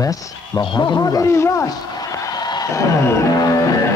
Smith's Mahogany, Mahogany Rush. Rush.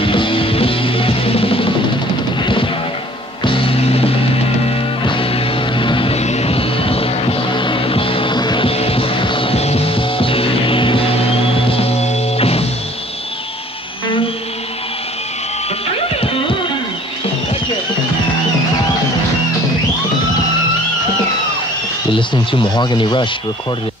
To Mahogany Rush, recorded.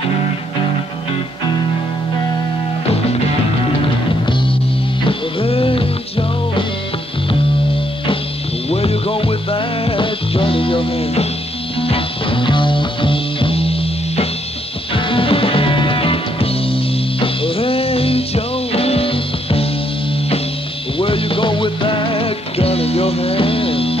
Where you going with that gun in your hand?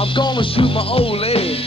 I'm gonna shoot my old lady.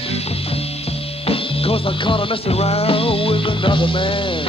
Cause I caught her messing around with another man.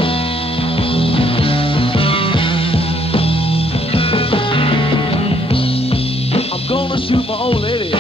I'm gonna shoot my old lady.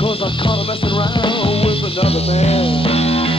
Cause I caught her messing around with another man.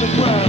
The ground.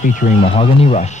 Featuring Mahogany Rush.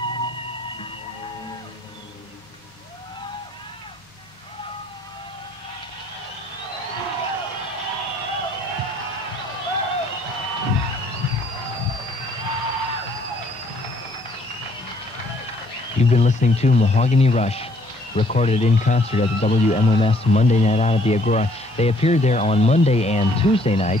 You've been listening to Mahogany Rush, recorded in concert at the WMMS Monday Night Out at the Agora. They appeared there on Monday and Tuesday night.